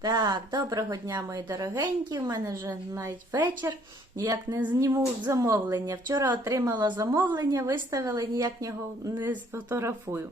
Так, доброго дня, мої дорогенькі. У мене вже навіть вечір. Ніяк не зніму замовлення. Вчора отримала замовлення, виставили, ніяк його не сфотографую.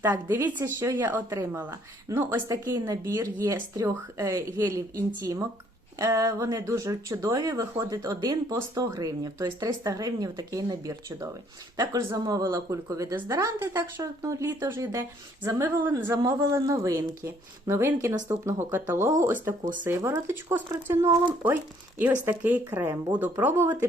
Так, дивіться, що я отримала. Ну, ось такий набір є з трьох е, гелів інтімок. Е, Вони дуже чудові, виходить один по 100 гривнів, тобто 300 гривнів такий набір чудовий. Також замовила кулькові дезодоранти, так що ну, літо ж йде. Замовила, замовила новинки. Новинки наступного каталогу, ось таку сивороточку з процінолом, ой, і ось такий крем. Буду пробувати.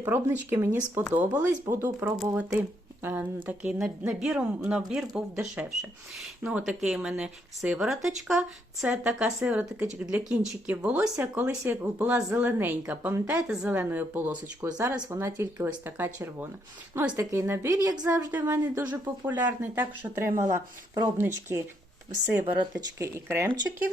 Пробнички мені сподобались, буду пробувати. Е, Такий набіром, набір був дешевше. Ну, такий у мене сивороточка. Це така сивороточка для кінчиків волосся. Колись була зелененька. Пам'ятаєте, зеленою полосочкою? Зараз вона тільки ось така червона. Ну, ось такий набір, як завжди, в мене дуже популярний. Також отримала пробнички сивороточки і кремчиків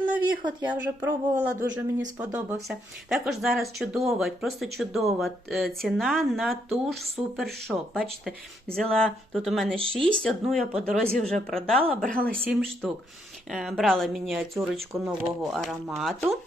нових. От я вже пробувала, дуже мені сподобався. Також зараз чудова, просто чудова е, ціна на туш Супер Шоп. Бачите, взяла тут у мене 6, одну я по дорозі вже продала, брала 7 штук. Е, Брала мініатюрочку нового аромату.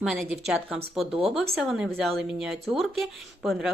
Мене дівчаткам сподобався, вони взяли мініатюрки,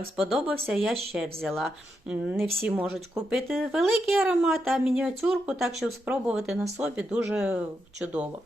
сподобався, я ще взяла. Не всі можуть купити великий аромат, а мініатюрку, так щоб спробувати на собі дуже чудово.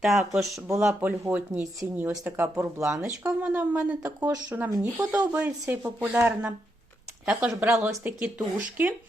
Також була по льготній ціні ось така порбланочка Вона в мене також, вона мені подобається і популярна. Також брала ось такі тушки.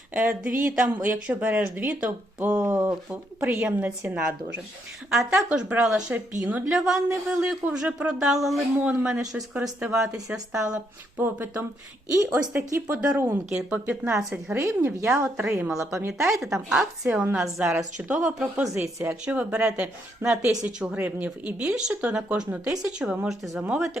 Е, Дві там, якщо береш дві, то по, по, приємна ціна дуже. А також брала ще піну для ванни велику, вже продала лимон, в мене щось користуватися стала попитом. І ось такі подарунки по 15 гривнів я отримала. Пам'ятаєте, там акція у нас зараз чудова пропозиція. Якщо ви берете на 1000 гривнів і більше, то на кожну тисячу ви можете замовити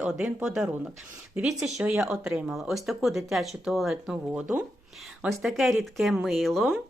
один подарунок. Дивіться, що я отримала: ось таку дитячу туалетну воду, ось таке рідке мило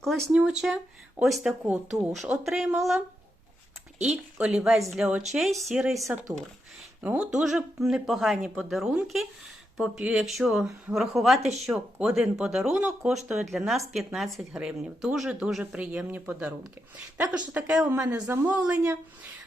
класнюче, ось таку туш отримала. І олівець для очей сірий Сатурн. Ну, дуже непогані подарунки. Якщо врахувати, що один подарунок коштує для нас 15 гривнів. Дуже-дуже приємні подарунки. Також таке у мене замовлення.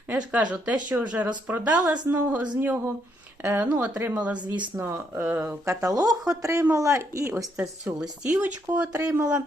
Я ж кажу, те, що вже розпродала з нього. Е, Ну, отримала, звісно, е, каталог отримала і ось цю листівочку отримала.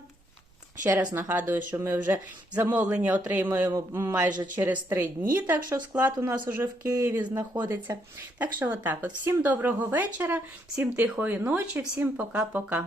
Ще раз нагадую, що ми вже замовлення отримуємо майже через три дні, так що склад у нас уже в Києві знаходиться. Так що, отак. От. Всім доброго вечора, всім тихої ночі, всім пока-пока.